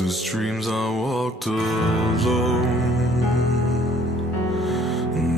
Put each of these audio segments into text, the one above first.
restless dreams, I walked alone,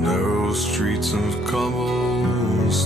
narrow streets of cobblestone.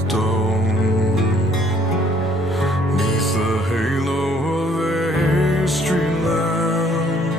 Neath the halo of a street lamp,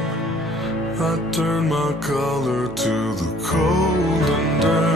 I turned my collar to the cold and damp.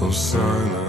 Of silence.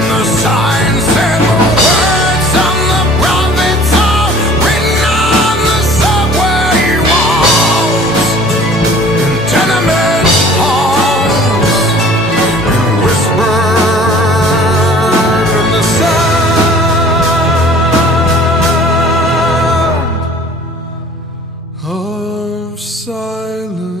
of silence.